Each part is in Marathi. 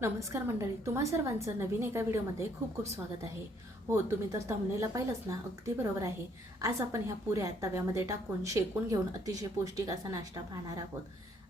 नमस्कार मंडळी तुम्हा सर्वांचं नवीन एका व्हिडिओमध्ये खूप खूप स्वागत आहे. हो तुम्ही तर थंबनेला पाहिलंच ना अगदी बरोबर आहे. आज आपण ह्या पुऱ्या तव्यामध्ये टाकून शेकून घेऊन अतिशय पौष्टिक असा नाश्ता पाहणार आहोत.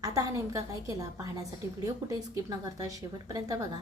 आता हा नेमका काय केला पाहण्यासाठी व्हिडिओ कुठे स्किप न करता शेवटपर्यंत बघा.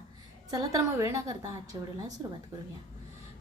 चला तर मग वेळ न करता आजच्या व्हिडिओला सुरुवात करूया.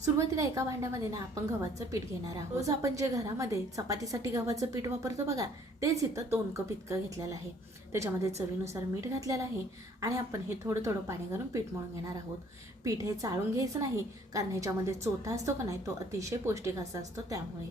सुरुवातीला एका भांड्यामध्ये ना आपण गव्हाचं पीठ घेणार आहोत. रोज आपण जे घरामध्ये चपातीसाठी गव्हाचं पीठ वापरतो बघा तेच इथं दोन कप इतकं घेतलेलं आहे. त्याच्यामध्ये चवीनुसार मीठ घातलेलं आहे आणि आपण हे थोडं थोडं पाणी घालून पीठ मळून घेणार आहोत. पीठ हे चाळून घ्यायचं नाही कारण ह्याच्यामध्ये चोथा असतो का नाही तो अतिशय पौष्टिक असा असतो त्यामुळे.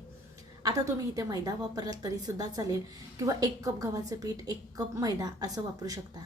आता तुम्ही इथे मैदा वापरला तरी सुद्धा चालेल किंवा एक कप गव्हाचं पीठ एक कप मैदा असं वापरू शकता.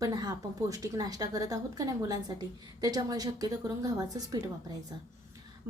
पण हा आपण पौष्टिक नाश्ता करत आहोत का नाही मुलांसाठी त्याच्यामुळे शक्यतो करून गव्हाचंच पीठ वापरायचं.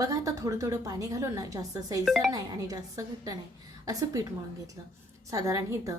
बघा आता थोडं थोडं पाणी घालून ना जास्त सैसर नाही आणि जास्त घट्ट नाही असं पीठ मळून घेतलं. साधारण इथं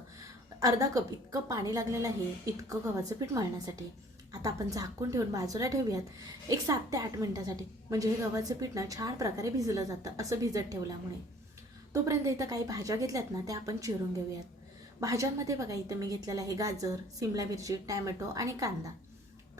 अर्धा कप इतकं पाणी लागलेलं आहे इतकं गव्हाचं पीठ मळण्यासाठी. आता आपण झाकून ठेवून बाजूला ठेवूयात एक सात ते आठ मिनटासाठी. म्हणजे हे गव्हाचं पीठ ना छान प्रकारे भिजलं जातं असं भिजत ठेवल्यामुळे. तोपर्यंत इथं काही भाज्या घेतल्यात ना त्या आपण चिरून घेऊयात. भाज्यांमध्ये बघा इथं मी घेतलेलं आहे गाजर सिमला मिरची टॅमॅटो आणि कांदा.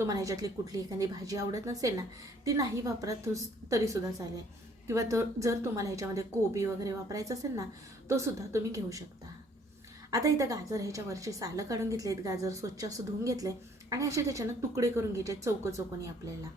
तुम्हाला ह्याच्यातली कुठली एखादी भाजी आवडत नसेल ना ती नाही वापरत तरीसुद्धा चालेल. किंवा तो जर तुम्हाला ह्याच्यामध्ये कोबी वगैरे वापरायचं असेल ना तो सुद्धा तुम्ही घेऊ शकता. आता इथं गाजर ह्याच्यावरची सालं काढून घेतलेत गाजर स्वच्छ असं धुवून घेतले आणि असे त्याच्यानं तुकडे करून घ्यायचे चौक चौकोनी आपल्याला.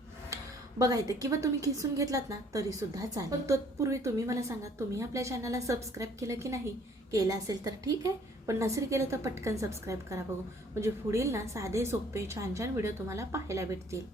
बघायचं किंवा तुम्ही खिसून घेतलात ना तरी सुद्धा चालेल. पण तत्पूर्वी तुम्ही मला सांगा तुम्ही आपल्या चॅनलला सबस्क्राईब केलं की नाही? केलं असेल तर ठीक आहे पण नसेल केलं तर पटकन सबस्क्राईब करा बघू. म्हणजे पुढील ना साधे सोपे छान छान व्हिडिओ तुम्हाला पाहायला भेटतील.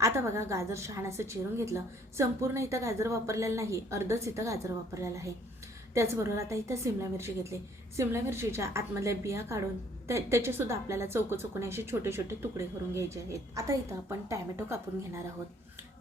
आता बघा गाजर छान असं चिरून घेतलं. संपूर्ण इथं गाजर वापरलेलं नाही अर्धच इथं गाजर वापरलेलं आहे. त्याचबरोबर आता इथं सिमला मिरची घेतली. सिमला मिरचीच्या आतमधल्या बिया काढून त्याचे सुद्धा आपल्याला चौक चौकोने असे छोटे छोटे तुकडे करून घ्यायचे आहेत. आता इथं आपण टॅमॅटो कापून घेणार आहोत.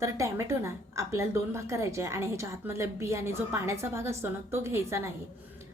तर टॅमॅटो ना आपल्याला दोन भाग करायचे आहे आणि ह्याच्या आतमधल्या बी आणि जो पाण्याचा भाग असतो ना तो घ्यायचा नाही.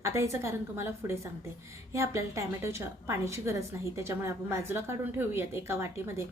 आता याचं कारण तुम्हाला पुढे सांगते. हे आपल्याला टॅमॅटोच्या पाण्याची गरज नाही. त्याच्यामुळे आपण बाजूला काढून ठेवूयात एका वाटीमध्ये.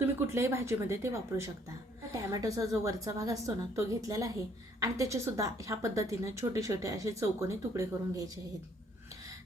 तुम्ही कुठल्याही भाजीमध्ये ते वापरू शकता. टॅमॅटोचा जो वरचा भाग असतो ना तो घेतलेला आहे आणि त्याचे सुद्धा ह्या पद्धतीनं छोटे छोटे असे चौकोनी तुकडे करून घ्यायचे आहेत.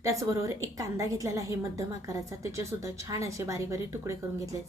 त्याचबरोबर एक कांदा घेतलेला आहे मध्यम आकाराचा. त्याचेसुद्धा छान असे बारीक बारीक तुकडे करून घेतले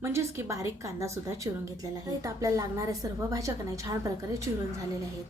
म्हणजेच की बारीक कांदासुद्धा चिरून घेतलेला आहे. तर आपल्याला लागणाऱ्या सर्व भाज्या नाही छान प्रकारे चिरून झालेल्या आहेत.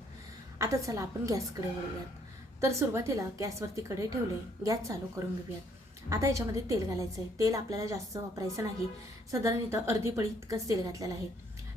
आता चला आपण गॅसकडे वळूयात. तर सुरुवातीला गॅसवरती कडे ठेवले गॅस चालू करून घेऊयात. आता याच्यामध्ये तेल घालायचं आहे तेल आपल्याला जास्त वापरायचं नाही. साधारण इथं अर्धी पळी इतकंच तेल घातलेलं आहे.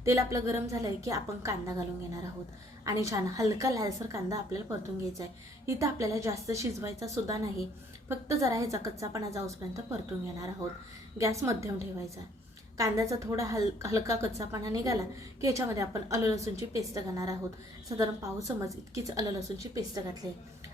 तेल आपलं गरम झालं आहे की आपण कांदा घालून घेणार आहोत. आणि छान हलका लालसर कांदा आपल्याला परतून घ्यायचा आहे. इथं आपल्याला जास्त शिजवायचा सुद्धा नाही. फक्त जरा ह्याचा कच्चापणा जाऊसपर्यंत परतून घेणार आहोत. गॅस मध्यम ठेवायचा. कांद्याचा थोडा हल हलका कच्चापणा निघाला की याच्यामध्ये आपण आलं लसूणची पेस्ट घालणार आहोत. साधारण पाव चमच इतकीच आलं लसूणची पेस्ट घातली.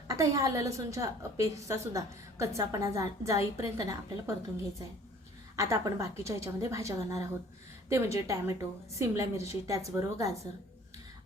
आता ह्या आलं लसूणच्या पेस्टचासुद्धा कच्चापणा जा जाईपर्यंत ना आपल्याला परतून घ्यायचा आहे. आता आपण बाकीच्या ह्याच्यामध्ये भाज्या घालणार आहोत. ते म्हणजे टॅमॅटो सिमला मिरची त्याचबरोबर गाजर.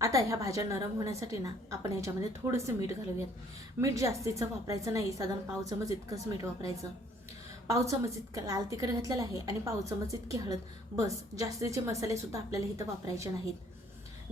आता ह्या भाज्या नरम होण्यासाठी ना आपण ह्याच्यामध्ये थोडंसं मीठ घालूयात. मीठ जास्तीचं वापरायचं नाही साधारण पाव चमच इतकंच मीठ वापरायचं. पाव चमच इतकं लाल तिखट घातलेलं आहे आणि पाव चमच इतकी हळद. बस जास्तीचे मसालेसुद्धा आपल्याला इथं वापरायचे नाहीत.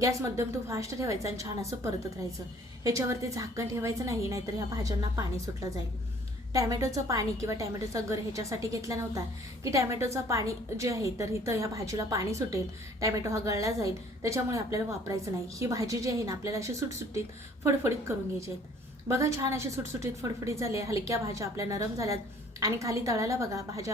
गॅस मध्यम तो फास्ट ठेवायचा आणि छान असं परतत राहायचं. ह्याच्यावरती झाकण ठेवायचं नाही नाहीतर ह्या भाज्यांना पाणी सुटलं जाईल. टॅमॅटोचं पाणी किंवा टॅमॅटोचा गर ह्याच्यासाठी घेतला नव्हता. की टॅमॅटोचं पाणी जे आहे तर इथं ह्या भाजीला पाणी सुटेल टॅमॅटो हा गळला जाईल त्याच्यामुळे आपल्याला वापरायचं नाही. ही भाजी जी आहे ना आपल्याला अशी सुटसुटीत फडफडीत करून घ्यायची आहेत बघा छान अशी सुटसुटीत फडफडीत झाले हलक्या भाज्या आपल्या नरम झाल्यात आणि खाली तळाला बघा भाज्या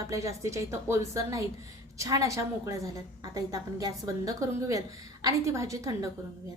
आपल्या जास्तीच्या इथं ओलसर नाहीत. छान अशा मोकळ्या झाल्यात. आता इथं आपण गॅस बंद करून घेऊयात आणि ती भाजी थंड करून घेऊयात.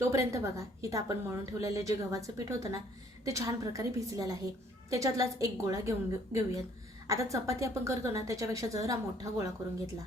तोपर्यंत बघा इथं आपण मळून ठेवलेले जे गव्हाचं पीठ होतं ना ते छान प्रकारे भिजलेलं आहे. त्याच्यातलाच एक गोळा घेऊन घेऊ घेऊयात. आता चपाती आपण करतो ना त्याच्यापेक्षा जरा मोठा गोळा करून घेतला.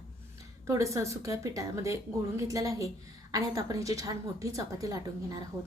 थोडंसं सुक्या पिठामध्ये गोळून घेतलेलं आहे आणि आता आपण ह्याची छान मोठी चपाती लाटून घेणार आहोत.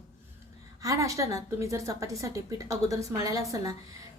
हा नाश्ता ना तुम्ही जर चपातीसाठी पीठ अगोदरच मळायला असेल ना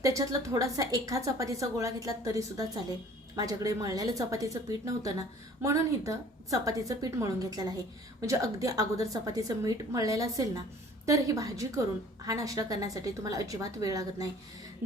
त्याच्यातला थोडासा एका चपातीचा गोळा घेतला तरी सुद्धा चालेल. माझ्याकडे मळलेलं चपातीचं पीठ नव्हतं ना म्हणून इथं चपातीचं पीठ मळून घेतलेलं आहे. म्हणजे अगदी अगोदर चपातीचं मीठ मळलेलं असेल ना तर ही भाजी करून हा नाश्ता करण्यासाठी तुम्हाला अजिबात वेळ लागत नाही.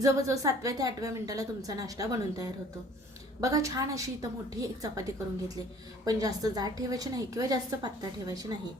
जवळजवळ सातव्या ते आठव्या मिनिटाला तुमचा नाश्ता बनून तयार होतो. बघा छान अशी इथं मोठी एक चपाती करून घेतली. पण जास्त जाड ठेवायची नाही किंवा जास्त पातळ ठेवायची नाही.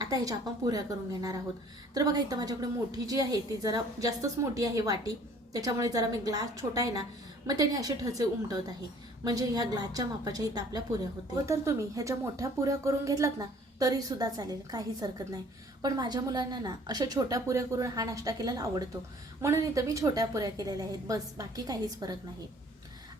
आता ह्याच्या आपण पुऱ्या करून घेणार आहोत. तर बघा इथं माझ्याकडे मोठी जी आहे ती जरा जास्तच मोठी आहे वाटी. त्याच्यामुळे जरा मी ग्लास छोटा आहे ना मग त्याने असे ठसे उमटवत आहे. म्हणजे ह्या ग्लासच्या मापाच्या इथं आपल्या पुऱ्या होत्या हो, तर तुम्ही ह्याच्या मोठ्या पुऱ्या करून घेतलात ना तरी सुद्धा चालेल काहीच हरकत नाही. पण माझ्या मुलांना ना अशा छोट्या पुऱ्या करून हा नाश्ता केलेला आवडतो. म्हणून इथं मी छोट्या पुऱ्या केलेल्या आहेत. बस बाकी काहीच फरक नाही.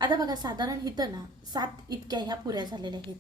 आता बघा साधारण इथं ना सात इतक्या ह्या पुऱ्या झालेल्या आहेत.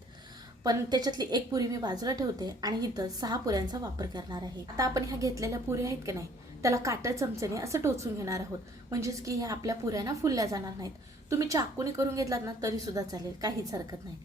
पण त्याच्यातली एक पुरी मी बाजूला ठेवते आणि इथं सहा पुऱ्यांचा वापर करणार आहे. आता आपण ह्या घेतलेल्या पुऱ्या आहेत की नाही त्याला काट्या चमचेने असं टोचून घेणार आहोत. म्हणजेच की ह्या आपल्या पुऱ्यांना फुलल्या जाणार नाहीत. तुम्ही चाकूने करून घेतलात ना तरी सुद्धा चालेल काहीच हरकत नाही.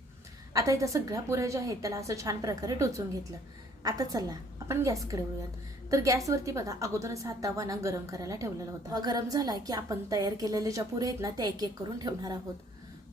आता इथं सगळ्या पुऱ्या ज्या आहेत त्याला असं छान प्रकारे टोचून घेतलं. आता चला आपण गॅसकडे वळूयात. तर गॅसवरती बघा अगोदरच हा तवा ना गरम करायला ठेवलेला होता. गरम झाला की आपण तयार केलेल्या ज्या पुऱ्या आहेत ना त्या एक एक करून ठेवणार आहोत.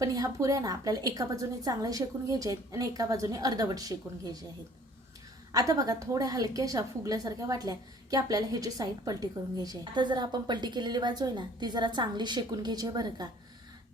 पण ह्या पुऱ्या ना आपल्याला एका बाजूने चांगल्या शेकून घ्यायच्या आहेत आणि एका बाजूने अर्धवट शेकून घ्यायचे आहेत. आता बघा थोड्या हलक्याशा फुगल्यासारख्या वाटल्या की आपल्याला ह्याची साईड पलटी करून घ्यायची आहे. आता जर आपण पलटी केलेली बाजू आहे ना ती जरा चांगली शेकून घ्यायची आहे बरं का.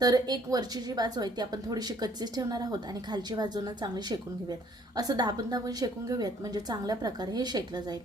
तर एक वरची जी बाजू आहे ती आपण थोडीशी कच्चीच ठेवणार आहोत आणि खालची बाजूनं चांगली शेकून घेऊयात. असं दाबून दाबून शेकून घेऊयात म्हणजे चांगल्या प्रकारे हे शेकलं जाईल.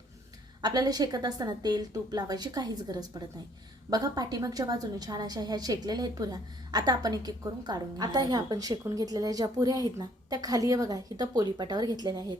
आपल्याला शेकत असताना तेल तूप लावायची काहीच गरज पडत नाही. बघा पाठीमागच्या बाजूने छान अशा ह्या शेकलेल्या आहेत पुऱ्या. आता आपण एक एक करून काढून आता ह्या आपण शेकून घेतलेल्या ज्या पुऱ्या आहेत ना त्या खाली आहे बघा इथं पोलीपाटावर घेतलेल्या आहेत.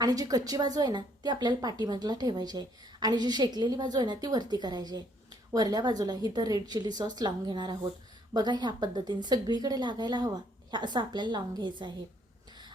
आणि जी कच्ची बाजू आहे ना ती आपल्याला पाठीमागला ठेवायची आहे. आणि जी शेकलेली बाजू आहे ना ती वरती करायची आहे. वरल्या बाजूला इथं रेड चिली सॉस लावून घेणार आहोत. बघा ह्या पद्धतीने सगळीकडे लागायला हवा. ह्या असं आपल्याला लावून घ्यायचं आहे.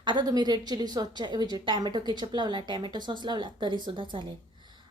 आता तुम्ही रेड चिली सॉसच्या ऐवजी टॅमॅटो केचप लावला टॅमॅटो सॉस लावला तरीसुद्धा चालेल.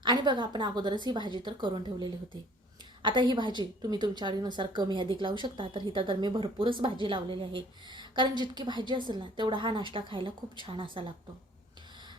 आणि बघा आपण अगोदरच ही भाजी तर करून ठेवलेली होती. आता ही भाजी तुम्ही तुमच्या आवडीनुसार कमी अधिक लावू शकता तर हिता तर मी भरपूरच भाजी लावलेली आहे. कारण जितकी भाजी असेल ना तेवढा हा नाश्ता खायला खूप छान असा लागतो.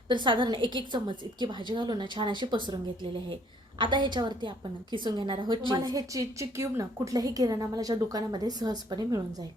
तर साधारण एक एक चम्मच इतकी भाजी घालून ना छान अशी पसरून घेतलेली आहे. आता ह्याच्यावरती आपण किसून घेणार आहोत मला हे चीजची क्यूब ना कुठल्याही किराणा मालाच्या दुकानामध्ये सहजपणे मिळून जाईल.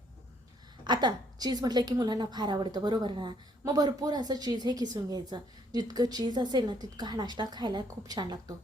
आता चीज म्हटलं की मुलांना फार आवडतं बरोबर ना? मग भरपूर असं चीज हे किसून घ्यायचं. जितकं चीज असेल ना तितका हा नाश्ता खायला खूप छान लागतो.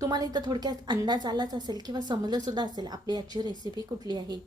तुम्हाला इथं थोडक्यात अंदाज आलाच असेल किंवा समजलंसुद्धा असेल आपली आजची रेसिपी कुठली आहे?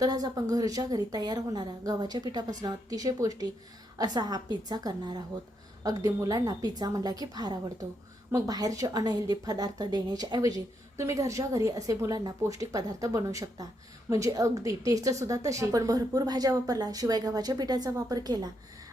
तर आज आपण घरच्या घरी तयार होणारा गव्हाच्या पिठापासून अतिशय पौष्टिक असा हा पिझ्झा करणार आहोत. अगदी मुलांना पिझ्झा म्हटला की फार आवडतो. मग बाहेरचे अनहेल्दी पदार्थ देण्याच्या ऐवजी तुम्ही घरच्या घरी असे मुलांना पौष्टिक पदार्थ बनवू शकता. म्हणजे अगदी टेस्टसुद्धा तशी. आपण भरपूर भाज्या वापरला शिवाय गव्हाच्या पिठाचा वापर केला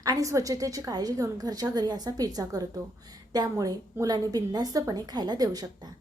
आणि स्वच्छतेची काळजी घेऊन घरच्या घरी असा पिझ्झा करतो. त्यामुळे मुलांनी बिंदास्तपणे खायला देऊ शकता.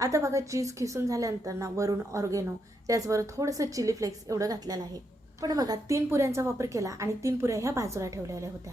आता बघा चीज खिसून झाल्यानंतर ना वरून ऑर्गेनो त्याचबरोबर थोडंसं चिली फ्लेक्स एवढं घातलेलं आहे. पण बघा तीन पुऱ्यांचा वापर केला आणि तीन पुऱ्या ह्या बाजूला ठेवलेल्या होत्या.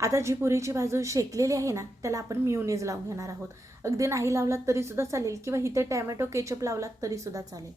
आता जी पुरीची बाजू शेकलेली आहे ना त्याला आपण म्युनीज लावून घेणार आहोत. अगदी नाही लावलात तरी सुद्धा चालेल किंवा इथे टॅमॅटो केचप लावलात तरी सुद्धा चालेल.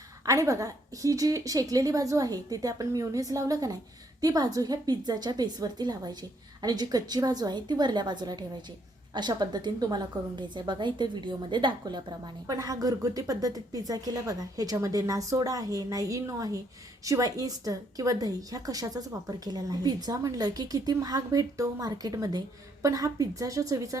आणि बघा ही जी शेकलेली बाजू आहे तिथे आपण म्युनीज लावलं का नाही ती बाजू ह्या पिझ्झाच्या बेसवरती लावायची. आणि जी कच्ची बाजू आहे ती वरल्या बाजूला ठेवायची. अशा पद्धतीने तुम्हाला करून घ्यायचं आहे बघा इथे व्हिडिओमध्ये दाखवल्याप्रमाणे. पण हा घरगुती पद्धतीत पिझ्झा केला बघा. ह्याच्यामध्ये ना सोडा आहे ना इनो आहे शिवाय इस्ट किंवा दही ह्या कशाचाच वापर केलेला नाही. पिझ्झा म्हणलं की किती महाग भेटतो मार्केटमध्ये पण हा पिझ्झाच्या चवीचा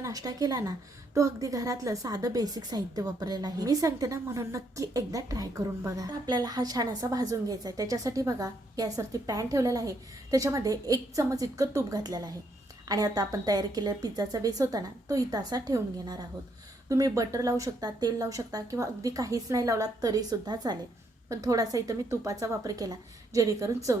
नाश्ता केला ना तो अगदी घरातलं साधं बेसिक साहित्य वापरलेलं आहे. मी सांगते ना म्हणून नक्की एकदा ट्राय करून बघा. आपल्याला हा छान असा भाजून घ्यायचा आहे त्याच्यासाठी बघा गॅसवरती पॅन ठेवलेला आहे. त्याच्यामध्ये एक चमच इतकं तूप घातलेलं आहे. आणि आता आपण तयार केलेला पिझ्झाचा बेस होता ना तो इथं असा ठेवून घेणार आहोत. तुम्ही बटर लावू शकता तेल लावू शकता किंवा अगदी काहीच नाही लावला तरी सुद्धा चालेल. पण थोडासा इथं मी तुपाचा वापर केला जेणेकरून चव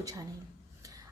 छान येईल.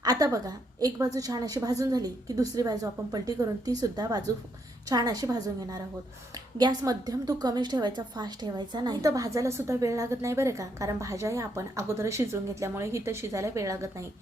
आता बघा एक बाजू छान अशी भाजून झाली की दुसरी बाजू आपण पलटी करून ती सुद्धा बाजू छान अशी भाजून घेणार आहोत. गॅस मध्यम तू कमीच ठेवायचा फास्ट ठेवायचा नाही. तर भाजायला सुद्धा वेळ लागत नाही बरं का कारण भाज्या या आपण अगोदर शिजवून घेतल्यामुळे ही तर शिजायला वेळ लागत नाही.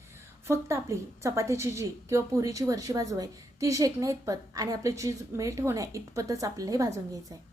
फक्त आपली चपातीची जी किंवा पुरीची वरची बाजू आहे ती शेकण्या इतपत आणि आपले चीज मेल्ट होण्या इतपतच आपल्याला हे भाजून घ्यायचं आहे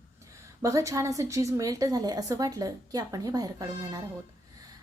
बघा छान असं चीज मेल्ट झालंय असं वाटलं की आपण हे बाहेर काढून घेणार आहोत.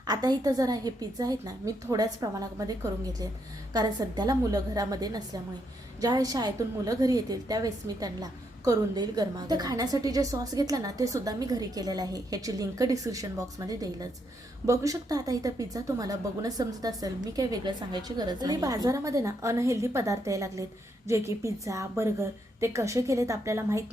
आता इथं जरा हे पिझ्झा आहेत ना मी थोड्याच प्रमाणामध्ये करून घेतले कारण सध्याला मुलं घरामध्ये नसल्यामुळे ज्यावेळेस शाळेतून मुलं घरी येतील त्यावेळेस मी त्यांना करून देईल गरमा तर खाण्यासाठी जे सॉस घेतला ना ते सुद्धा मी घरी केलेलं आहे. ह्याची लिंक डिस्क्रिप्शन बॉक्समध्ये देईलच. बघू शकता आता इथं पिझ्झा तुम्हाला बघूनच समजत असेल मी काही वेगळं सांगायची गरज नाही बाजारामध्ये ना अनहेल्दी पदार्थ यायला लागलेत जे की पिझ्झा बर्गर ते कसे केलेत आपल्याला माहीत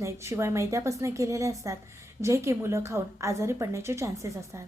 नाहीत शिवाय मैद्यापासून केलेले असतात जे की मुलं खाऊन आजारी पडण्याचे चान्सेस असतात.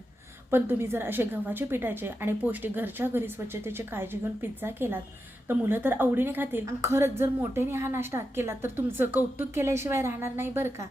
पण तुम्ही जर असे गव्हाचे पिठाचे आणि पौष्टिक घरच्या घरी स्वच्छतेची काळजी घेऊन पिझ्झा केलात तर मुलं तर आवडीने खातील. आणि खरंच जर मोठ्याने हा नाश्ता केला तर तुमचं कौतुक केल्याशिवाय राहणार नाही बरं का?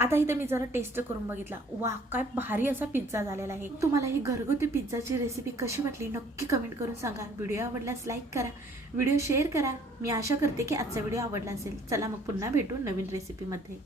आता इथे मी जरा टेस्ट करून बघितला. वा काय भारी असा पिझ्झा झालेला आहे. तुम्हाला ही घरगुती पिझ्झाची रेसिपी कशी वाटली नक्की कमेंट करून सांगा. व्हिडिओ आवडल्यास लाईक करा. व्हिडिओ शेअर करा. मी आशा करते की आजचा व्हिडिओ आवडला असेल. चला मग पुन्हा भेटू नवीन रेसिपीमध्ये